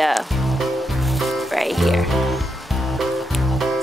dough. Right here.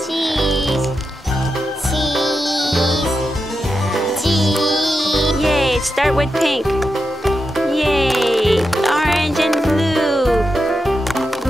Cheese. Cheese. Cheese. Yay, start with pink. Yay, orange and blue.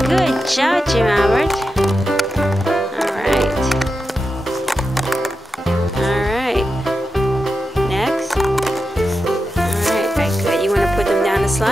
Good job, Jim Albert.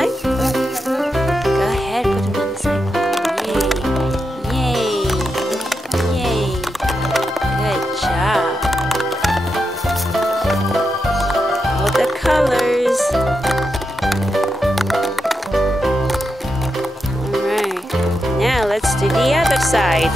All other side.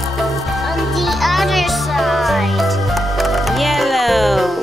On the other side. Yellow.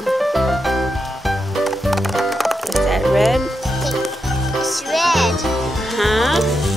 Is that red? It's red. Huh?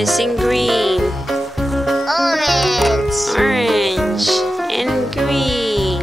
Missing green. Orange. Orange and green.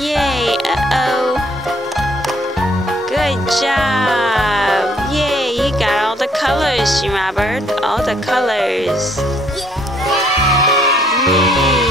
Yay, uh-oh. Good job. Yay, you got all the colors, you Robert. All the colors. Yeah. Yay.